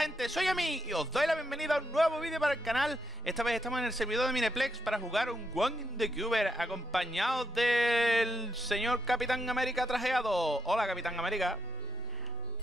gente? Soy Ami y os doy la bienvenida a un nuevo vídeo para el canal Esta vez estamos en el servidor de Mineplex para jugar un One in the Cuber Acompañados del señor Capitán América trajeado Hola Capitán América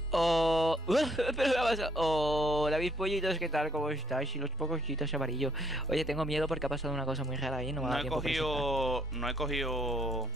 O... Pero ¿qué tal? ¿Cómo estáis? Y los pocos chitos amarillos Oye, tengo miedo porque ha pasado una cosa muy rara ahí No, me No he cogido... No he cogido...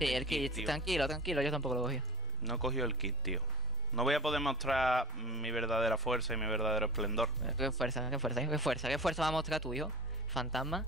Sí, el kit, kit, tío. tranquilo, tranquilo, yo tampoco lo cogí No he cogido el kit, tío No voy a poder mostrar mi verdadera fuerza y mi verdadero esplendor. Qué fuerza, qué fuerza, qué fuerza, qué fuerza va a mostrar tu hijo Fantasma.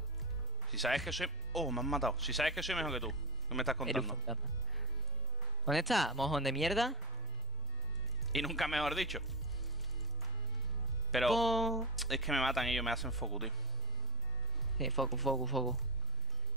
Si sabes que soy... Oh, me han matado. Si sabes que soy mejor que tú ¿Qué me estás contando? ¿Dónde está? Mojón de mierda Y nunca mejor dicho. Pero... Po- Es que me matan ellos me hacen foco, tío. Sí, focus, focus, focus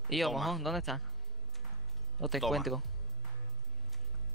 Y yo, Toma. mojón, ¿dónde está? No te Toma. encuentro.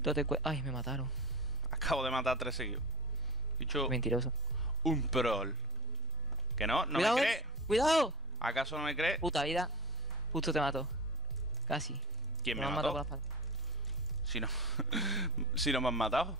No te encuentro. Ay, me mataron Acabo de matar tres seguidos. Dicho Mentiroso un prol. ¿Que no? ¿No Cuidado, me eh. crees? ¡Cuidado! ¿Acaso no me crees? Puta vida Justo te mato Casi ¿Quién me han mató? matado con la espalda. Si no... si no me han matado.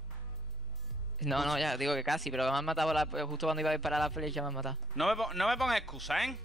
No, no, ya, digo que casi, pero me han matado la- justo cuando iba a disparar la flecha me han matado. No me, pon- no me pongas excusa, ¿eh?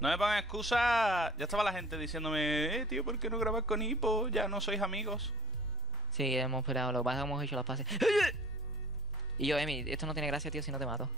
No me pongas excusa. Ya estaba la gente diciéndome, eh, tío, ¿por qué no grabas con Hippo? Ya no sois amigos. Sí, hemos esperado, lo que pasa es que hemos hecho las pases. Y yo, Emi, esto no tiene gracia, tío, si no te mato.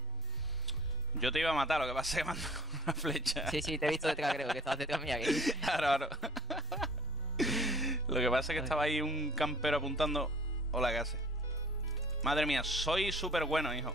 Yo te iba a matar, lo que pasa es que dado con una flecha. Sí, sí, te he visto detrás, creo, que estabas detrás mía. Que... Claro, claro. Lo que pasa es que estaba ahí un campero apuntando. Hola, ¿qué hace? Madre mía, soy súper bueno, hijo.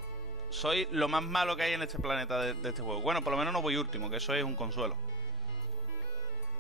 Soy lo más malo que hay en este planeta de, de este juego. Bueno, por lo menos no voy último, que eso es un consuelo.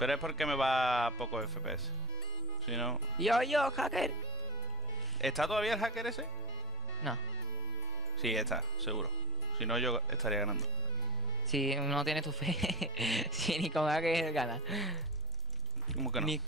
Pero es porque me va a pocos FPS. Si no. Yo, yo, hacker. ¿Está todavía el hacker ese? No, Sí, está, seguro. Si no, yo estaría ganando. si no tienes tu fe, si ni con hacker gana. ¿Cómo que no? Ni,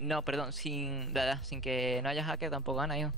no, perdón, sin, nada, sin que no haya hacker tampoco gana, yo.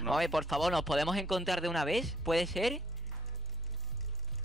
No. Oye, por favor, ¿nos podemos encontrar de una vez? ¿Puede ser?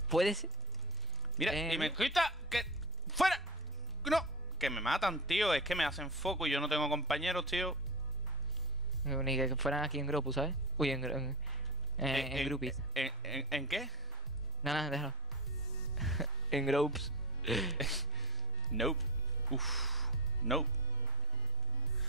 ¿Puede ser? Mira, Eh, y me quita que. ¡Fuera! ¡No! Que me matan, tío. Es que me hacen foco y yo no tengo compañeros, tío. Ni que fueran aquí en grupo, ¿sabes? Uy, en, en, en, en groupies. ¿En, en, en qué? No, no, déjalo. en groups. Nope. Uf. Nope.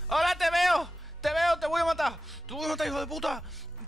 ¡Hola, te veo! ¡Te veo! ¡Te voy a matar! ¡Te voy a matar, hijo de puta!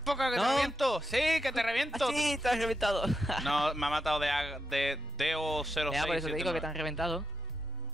¡Poca que te reviento! ¡Sí, que te reviento! ¡Ah, sí! ¡Te has reventado! No, me ha matado de, de DO06. ya, por eso te digo que te han reventado.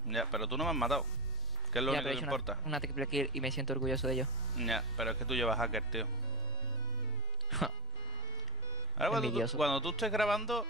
Ya, pero tú no me has matado. Que es lo ya, único que hecho importa. una, una triple kill y me siento orgulloso de ello. Ya, pero es que tú llevas hacker, tío. Ahora cuando tú, Envidioso. cuando tú estés grabando,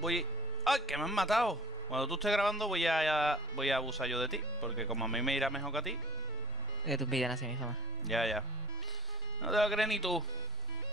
voy... ¡Ay, que me han matado! Cuando tú estés grabando voy a, voy a abusar yo de ti. Porque como a mí me irá mejor que a ti, De tus vidas nace mi fama. ya, ya. No te lo crees ni tú.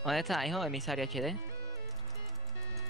¿Dónde está, hijo? Emisario HD.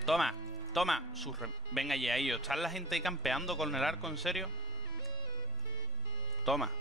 Toma, toma. Su re- Venga ya, ellos. ¿Están la gente ahí campeando con el arco, en serio? Toma,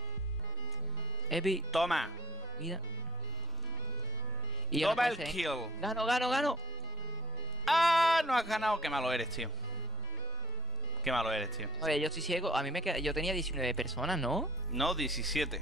Epi, toma. Y yo Toma no el pensé, kill. Gano, gano, gano. ¡Ah! No has ganado. Qué malo eres, tío. Qué malo eres, tío. Oye, yo estoy ciego. A mí me queda. Yo tenía 19 personas, ¿no? No, 17.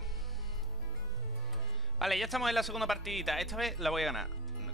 Vale, ya estamos en la segunda partidita. Esta vez la voy a ganar.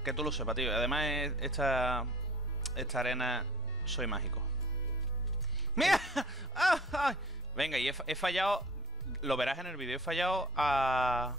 Que tú lo sepas, tío. Además, es- esta, esta arena soy mágico. ¡Mira! ¡Ah! Venga, y he fallado. Lo verás en el vídeo. He fallado a.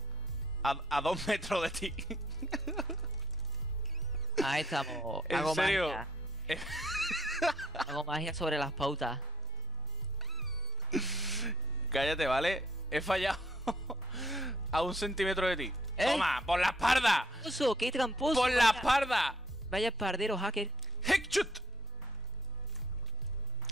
A, a dos metros de ti. Ahí estamos. ¿En Hago serio? magia. Hago magia sobre las pautas. Cállate, ¿vale? He fallado a un centímetro de ti. ¿Eh? ¡Toma! ¡Por la espalda! ¡Qué tramposo! ¡Por la espalda! Vaya pardero hacker. ¡Headshot!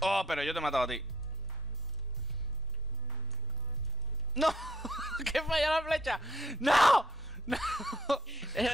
Oh, pero yo te he matado a ti. ¡No! ¡Que falla la flecha! ¡No! ¡No!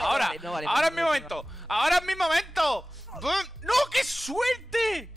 Ahora, No vale, ahora es mi momento. Ahora es mi momento. ¡No! ¡Qué suerte!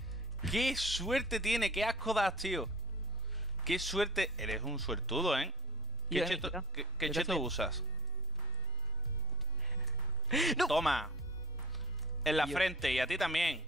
¡Qué suerte tiene! ¡Qué asco das, tío! ¡Qué suerte! Eres un suertudo, ¿eh? ¿Qué cheto, qué- qué usas? No. Toma. En la frente y a ti también.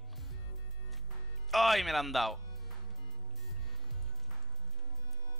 ¡Ay, me la han dado!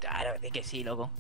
Claro, de que sí, loco.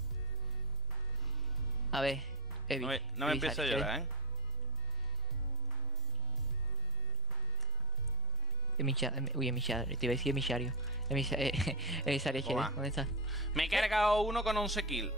A ver, Evi. No me, no me empieces a llorar, ¿eh? Emicha- em- Uy, emisario, te iba a decir emisario. Emisa- eh, emisario. HD, ¿dónde está? Me he cargado uno con 11 kills.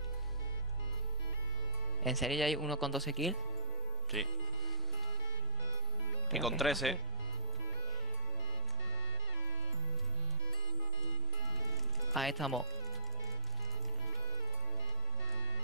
¿En serio ya hay uno con 12 kills? Sí. Y Creo con que- 13. Ahí estamos.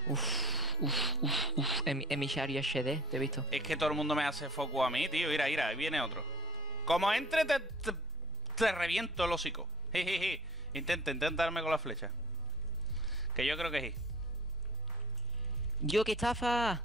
Uf, uf, uf, uf. Emi- emisario HD, te he visto. Es que todo el mundo me hace foco a mí, tío. Mira, mira, ahí viene otro. Como entre, te, te, te reviento el hocico. Jejeje. Intenta, intenta darme con la flecha. Que yo creo que sí. ¡Yo qué estafa!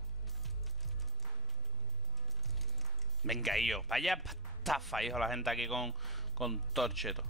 Venga, yo. Vaya estafa, hijo, la gente aquí con, con torcheto.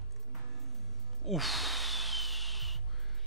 Uf.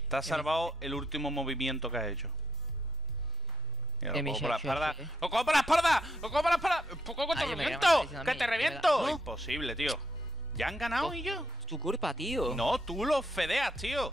Te has salvado el último movimiento que has hecho. Mira, lo cojo por la espalda. ¡Lo cojo por la espalda! ¡Lo cojo por la espalda! ¡Un poco que te reviento! ¡Que te reviento! Imposible, tío. ¿Ya han ganado y yo? Es tu culpa, tío. No, tú los fedeas, tío.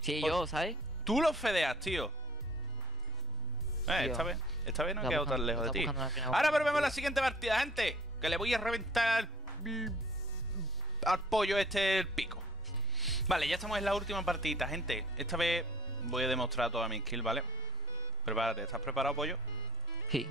Sí, Pues- yo, ¿sabes? Tú los fedeas, tío. Eh, esta vez, esta vez no he quedado tan lejos de ti. Ahora volvemos a la siguiente partida, gente. Que le voy a reventar al, pollo este el pico. Vale, ya estamos en la última partidita, gente. Esta vez voy a demostrar toda mi skill, ¿vale? Prepárate, ¿estás preparado, pollo? Sí.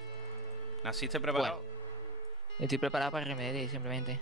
¿Naciste preparado? Estoy preparado para remedir, simplemente.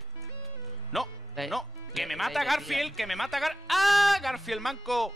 No, Eh, no. Que le- me le- mata le- Garfield, que me mata Gar... ¡Ah! Garfield manco.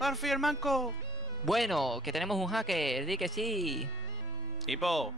Garfield manco. Bueno, que tenemos un hacker, di que sí. Hipo.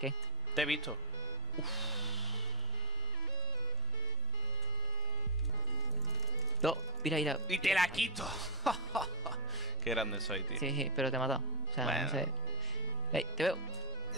¿Qué? Te he visto. No, mira, mira. Y te la quito. Qué grande soy, tío. Sí, sí, pero te he matado. O sea, Bueno. no sé. Ey, te veo.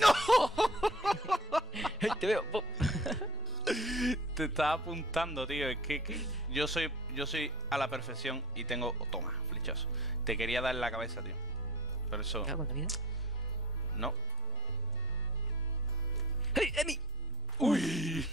¡No! Ey, te veo. Te estaba apuntando, tío. Es que, que yo soy yo soy a la perfección y tengo. oh, toma, flechazo. Te quería dar en la cabeza, tío. Pero eso. No. ¡Hey, Emi! ¡Uy!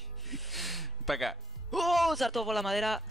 Para acá. ¡Oh! Saltó por la madera.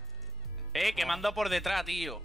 Eh, que mando por detrás, tío.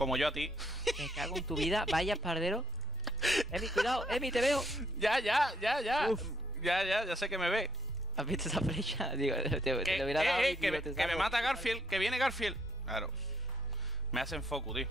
Como yo a ti. Me cago en tu vida. Vaya pardero. Emi, cuidado. Emi, te veo. Ya, ya, ya, ya. Uf. Ya, ya, ya sé que me ve. ¿Has visto esa flecha? Digo, te, lo hubiera eh, dado eh, que, me- que mata Garfield, que viene Garfield. Claro. Me hacen foco, tío.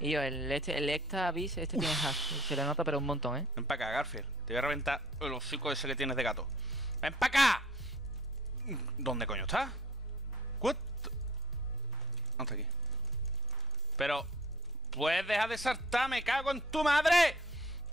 Y yo, el, este, el Ecta Abyss, este tiene hack. Se le nota, pero un montón, ¿eh? Ven para acá, Garfield. Te voy a reventar el hocico ese que tienes de gato. ¡Ven para acá! ¿Dónde coño está? ¿What? Hasta aquí. Pero... ¿Puedes dejar de saltar? ¡Me cago en tu madre!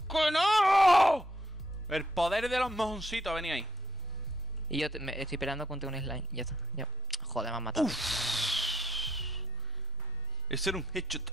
¡Que no! El poder de los mojoncitos. Vení ahí. Y yo te- me estoy esperando contra un slime. Ya está. Ya. Joder, me han matado. Ese era un headshot.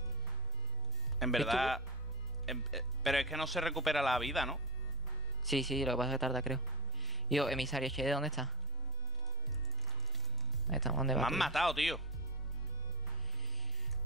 En verdad... en- eh, pero es que no se recupera la vida, ¿no? Sí, sí, lo que pasa es que tarda, creo. Yo, emisario ¿dónde está? Ahí está, ¿dónde Me va? han tío? matado, tío.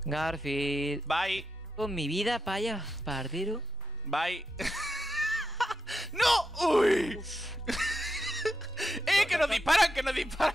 Garfield. Bye. Con mi vida, paya, pardero. Bye. ¡No! ¡Uy! ¡Eh, que nos disparan, que nos disparan!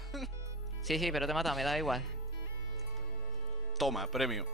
Sí, sí, pero te he matado, me da igual. Toma, premio.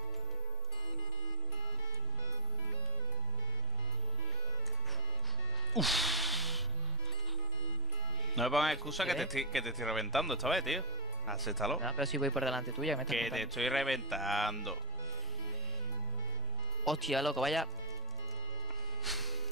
Uf. No me pongas excusa que te, ¿Qué? estoy, que te estoy reventando esta vez, tío. Acéptalo. Ah, pero si voy por delante tuya, me estás Que te estoy reventando. Hostia, loco, vaya.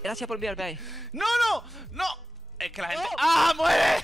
Gracias por enviarme ahí. ¡No, no! ¡No! Es que la gente. ¡No! ¡Ah, muere!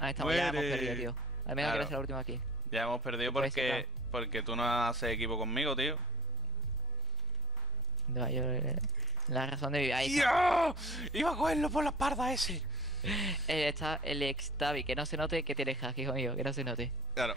Ahí estamos, ya hemos Muere. perdido, tío. Al menos Claro. que ser la última aquí. Ya hemos perdido ser, porque, porque tú no haces equipo conmigo, tío. Eh, La razón de vivir. Ahí. Iba a cogerlo por la espalda ese. Eh, está el ex Tavi, que no se note que tienes hack, hijo mío, que no se note. Claro.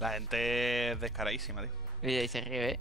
La gente es descaradísima, tío. Y ahí se ríe, ¿eh?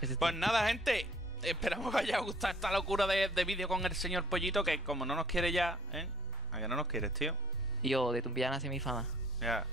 Pues tío. nada, gente. Esperamos que os haya gustado esta locura de, de vídeo con el señor Pollito, que como no nos quiere ya, ¿eh? ¿A que no nos quieres, tío? Yo, de Tumbiana nace mi fama. Ya,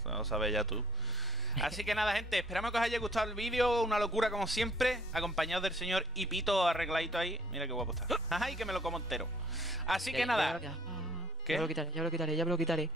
eso lo sabes ya tú. Así que nada, gente, esperamos que os haya gustado el vídeo, una locura como siempre, acompañado del señor Hipito arregladito ahí. Mira qué guapo está. Ay, que me lo como entero. Así Ya- que nada, ah, ¿Qué? Ya me lo quitaré, ya me lo quitaré, ya me lo quitaré.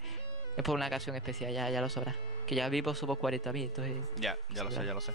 Es por una ocasión especial, ya, ya lo sabrás. Que ya vivo somos 40.000, entonces... Ya, ya lo sé, ya lo sé.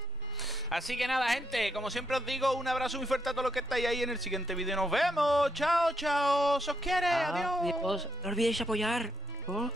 Así que nada, gente, como siempre os digo, un abrazo muy fuerte a todos los que estáis ahí en el siguiente vídeo. Nos vemos. Chao, chao. Se os quiere. Adiós. Adiós. No olvidéis apoyar. Oh,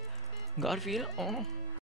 Garfield. Oh.